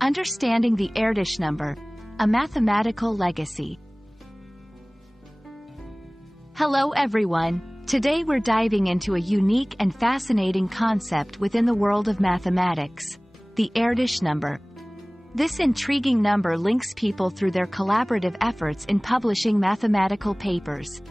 Understanding the Erdős Number, a Mathematical Legacy. Hello everyone, today we're diving into a unique and fascinating concept within the world of mathematics, the Erdős Number. This intriguing number links people through their collaborative efforts in publishing mathematical papers.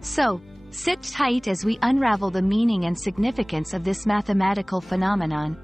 So, sit tight as we unravel the meaning and significance of this mathematical phenomenon.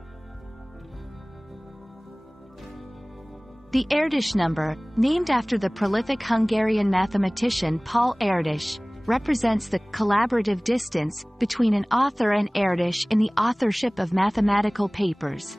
The Erdős number, named after the prolific Hungarian mathematician Paul Erdős, represents the collaborative distance between an author and Erdős in the authorship of mathematical papers.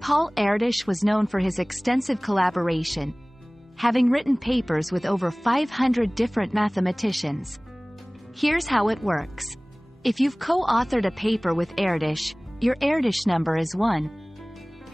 Paul Erdős was known for his extensive collaboration, having written papers with over 500 different mathematicians. Here's how it works. If you've co-authored a paper with Erdős, your Erdős number is 1.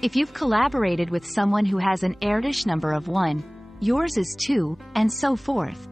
If you've collaborated with someone who has an Erdős number of 1, yours is 2, and so forth.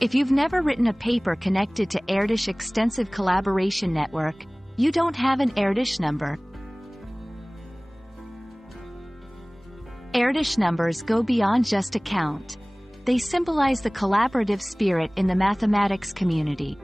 If you've never written a paper connected to Erdős Extensive Collaboration Network, you don't have an Erdős number. Erdős numbers go beyond just a count. They symbolize the collaborative spirit in the mathematics community.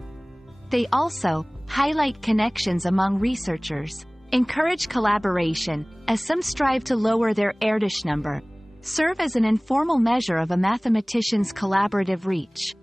They also highlight connections among researchers encourage collaboration, as some strive to lower their Erdős number, serve as an informal measure of a mathematician's collaborative reach.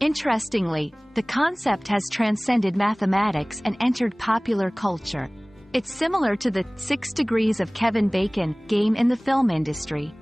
Interestingly, the concept has transcended mathematics and entered popular culture. It's similar to the Six Degrees of Kevin Bacon game in the film industry.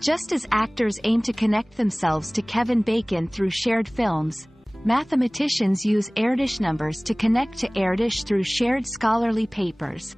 Just as actors aim to connect themselves to Kevin Bacon through shared films, Mathematicians use Erdős numbers to connect to Erdős through shared scholarly papers.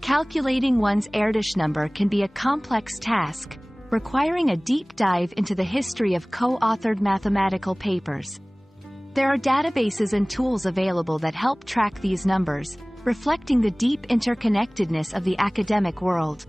Calculating one's Erdős number can be a complex task, requiring a deep dive into the history of co-authored mathematical papers. There are databases and tools available that help track these numbers, reflecting the deep interconnectedness of the academic world.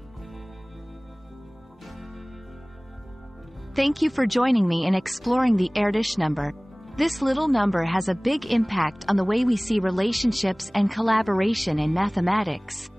Thank you for joining me in exploring the Erdős number. This little number has a big impact on the way we see relationships and collaboration in mathematics.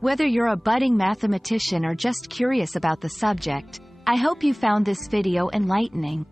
Whether you're a budding mathematician or just curious about the subject, I hope you found this video enlightening.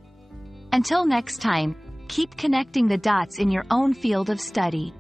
Until next time, keep connecting the dots in your own field of study.